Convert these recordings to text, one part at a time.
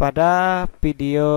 pada video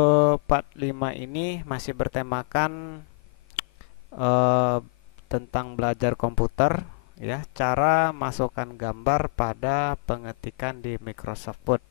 part 5 ini masih bertemakan uh, tentang belajar komputer ya cara masukkan gambar pada pengetikan di Microsoft Word.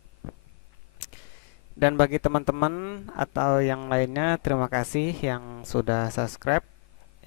Dan bagi teman-teman atau yang lainnya terima kasih yang sudah subscribe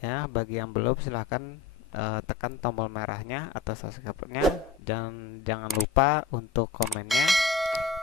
ya. Bagi yang belum silahkan uh, tekan tombol merahnya atau subscribe-nya. Dan jangan lupa untuk komennya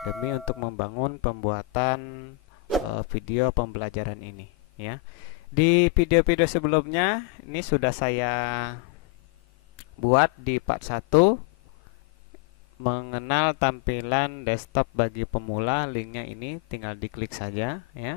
demi untuk membangun pembuatan uh, video pembelajaran ini ya. Di video-video sebelumnya ini sudah saya buat di part 1 mengenal tampilan desktop bagi pemula. Linknya ini tinggal diklik saja ya.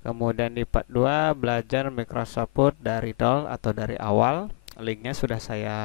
Kemudian di part 2 belajar Microsoft Word dari nol atau dari awal. Linknya sudah saya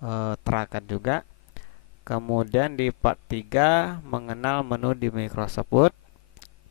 uh, terakan juga kemudian di part 3 mengenal menu di Microsoft Word.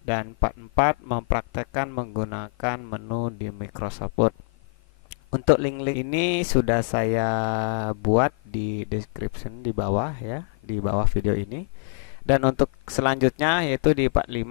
Dan part 4 mempraktekkan menggunakan menu di Microsoft Word. Untuk link-link ini sudah saya buat di description di bawah ya di bawah video ini. Dan untuk selanjutnya yaitu di part 5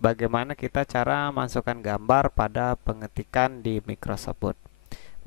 bagaimana kita cara masukkan gambar pada pengetikan di Microsoft Word.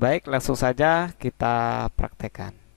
Baik, langsung saja kita praktekkan.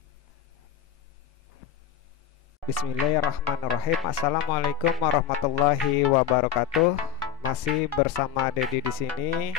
Bismillahirrahmanirrahim. Assalamualaikum warahmatullahi wabarakatuh. Masih bersama Dedi di sini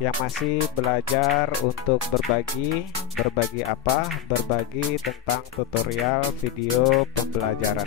yang masih belajar untuk berbagi. Berbagi apa? Berbagi tentang tutorial video pembelajaran.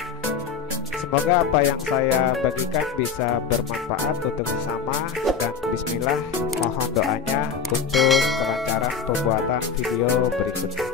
Semoga apa yang saya bagikan bisa bermanfaat untuk bersama dan bismillah mohon doanya untuk kelancaran pembuatan video berikutnya.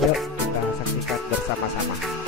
Yuk kita saksikan bersama-sama.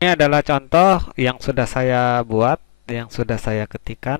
Ini adalah contoh yang sudah saya buat, yang sudah saya ketikkan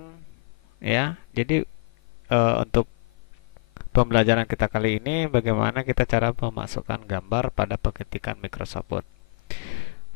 ya. Jadi uh, untuk pembelajaran kita kali ini bagaimana kita cara memasukkan gambar pada pengetikan Microsoft Word.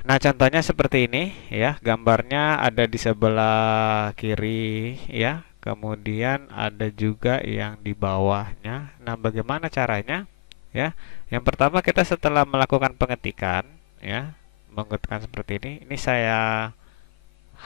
Nah, contohnya seperti ini ya. Gambarnya ada di sebelah kiri ya. Kemudian ada juga yang di bawahnya. Nah, bagaimana caranya? Ya. Yang pertama kita setelah melakukan pengetikan ya, mengetikkan seperti ini. Ini saya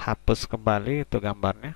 hapus kembali itu gambarnya.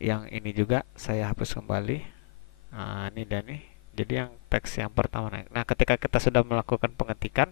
Yang ini juga saya hapus kembali. Nah, ini dan ini. Jadi yang teks yang pertama naik. Nah, ketika kita sudah melakukan pengetikan,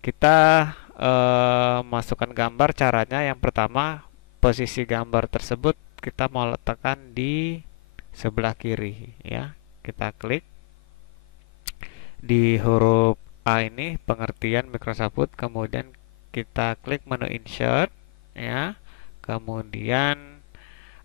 kita uh, masukkan gambar caranya yang pertama posisi gambar tersebut kita mau letakkan di sebelah kiri ya kita klik di huruf A ini pengertian Microsoft kemudian kita klik menu insert ya kemudian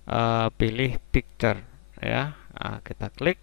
uh, pilih picture ya nah, kita klik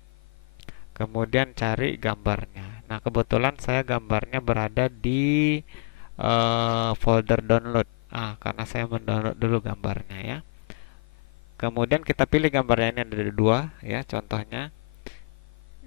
kemudian cari gambarnya Nah, kebetulan saya gambarnya berada di uh, folder download. Ah, karena saya mendownload dulu gambarnya ya. Kemudian kita pilih gambarnya ini ada dua ya, contohnya.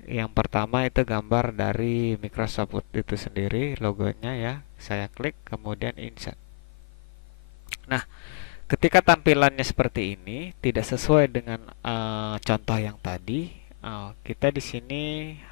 Yang pertama itu gambar dari Microsoft Word itu sendiri, logonya ya. Saya klik kemudian insert. Nah, ketika tampilannya seperti ini tidak sesuai dengan uh, contoh yang tadi, Oh, kita di sini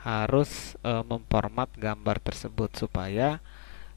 harus uh, memformat gambar tersebut supaya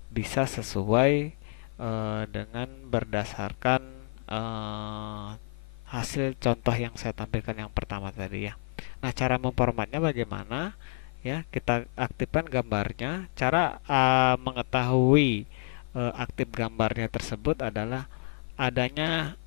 bisa sesuai uh, dengan berdasarkan uh, hasil contoh yang saya tampilkan yang pertama tadi ya. Nah, cara memformatnya bagaimana? Ya, kita aktifkan gambarnya. Cara uh, mengetahui uh, aktif gambarnya tersebut adalah adanya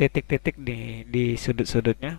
titik-titik di di sudut-sudutnya.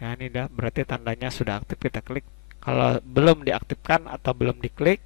Ya ini dah berarti tandanya sudah aktif kita klik. Kalau belum diaktifkan atau belum diklik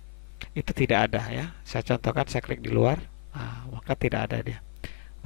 itu tidak ada ya. Saya contohkan saya klik di luar. Nah, maka tidak ada dia.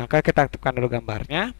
Maka kita aktifkan dulu gambarnya.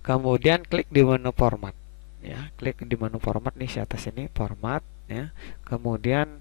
Kemudian klik di menu format ya klik di menu format nih di atas ini format ya. Kemudian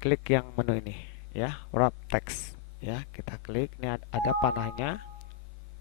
klik yang menu ini ya wrap text ya. Kita klik ini ada panahnya.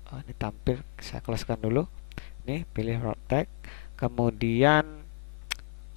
Oh, ini tampil saya closekan dulu. Nih pilih road tag kemudian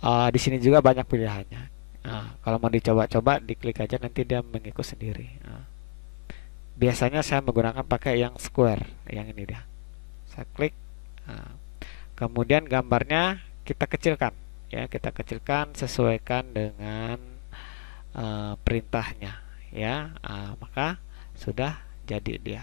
uh, di sini juga banyak pilihannya. Nah, kalau mau dicoba-coba diklik aja nanti dia mengikut sendiri. Nah, biasanya saya menggunakan pakai yang square yang ini dia. Saya klik nah, kemudian gambarnya kita kecilkan. Ya kita kecilkan sesuaikan dengan uh, perintahnya. Ya uh, maka sudah jadi dia.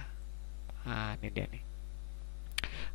Nah ini dia nih.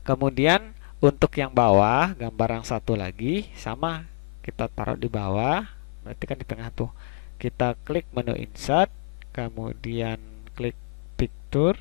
Kemudian untuk yang bawah gambar yang satu lagi sama kita taruh di bawah. Berarti kan di tengah tuh. Kita klik menu insert kemudian klik picture.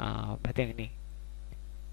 Nah, berarti yang ini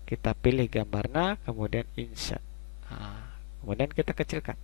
kita pilih gambarnya kemudian insert. Nah, kemudian kita kecilkan.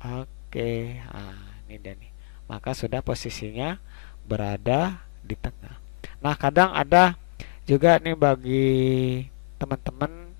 Oke nah, ini dia nih. Maka sudah posisinya berada di tengah. Nah kadang ada juga nih bagi teman-teman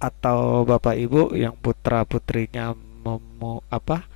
atau bapak ibu yang putra putrinya memu, apa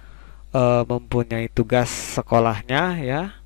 e, mempunyai tugas sekolahnya ya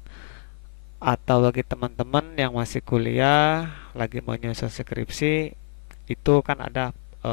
atau bagi teman-teman yang masih kuliah lagi mau nyusun skripsi itu kan ada e,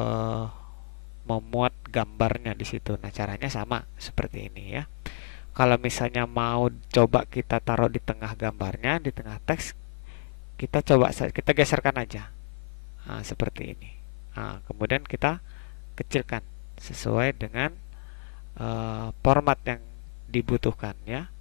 memuat gambarnya di situ nah caranya sama seperti ini ya kalau misalnya mau coba kita taruh di tengah gambarnya di tengah teks kita coba kita geserkan aja nah, seperti ini Nah, kemudian kita kecilkan sesuai dengan uh, format yang dibutuhkan ya.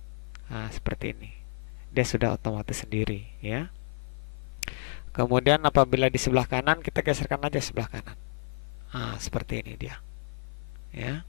Nah, seperti ini. Dia sudah otomatis sendiri ya. Kemudian apabila di sebelah kanan kita geserkan aja sebelah kanan. Nah, seperti ini dia. Ya.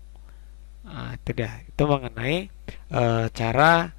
Nah, itu dia. Itu mengenai uh, cara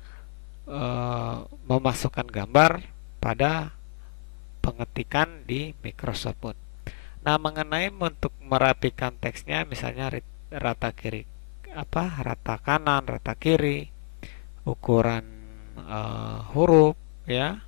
uh, memasukkan gambar pada pengetikan di Microsoft Word. Nah, mengenai untuk merapikan teksnya misalnya rata kiri apa rata kanan, rata kiri, ukuran uh, huruf ya.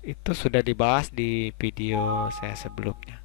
Itu sudah dibahas di video saya sebelumnya.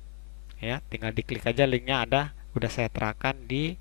Ya, tinggal diklik aja linknya ada udah saya terapkan di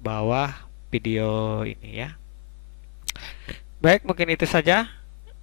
bawah video ini ya. Baik, mungkin itu saja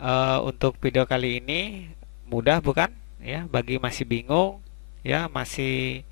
uh, untuk video kali ini. Mudah bukan? Ya, bagi masih bingung ya masih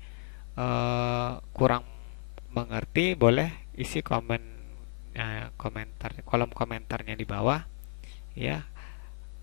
uh, kurang mengerti boleh isi komen ya, komentar kolom komentarnya di bawah ya.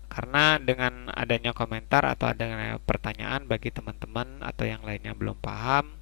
Karena dengan adanya komentar atau adanya pertanyaan bagi teman-teman atau yang lainnya belum paham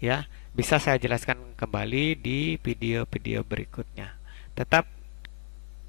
ya bisa saya jelaskan kembali di video-video berikutnya. Tetap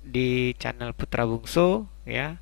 di channel Putra Bungsu ya.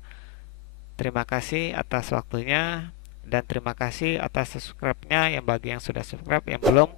Terima kasih atas waktunya dan terima kasih atas subscribe-nya. Yang bagi yang sudah subscribe yang belum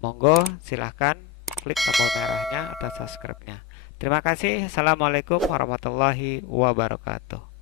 monggo silahkan klik tombol merahnya atas subscribe-nya. Terima kasih. Assalamualaikum warahmatullahi wabarakatuh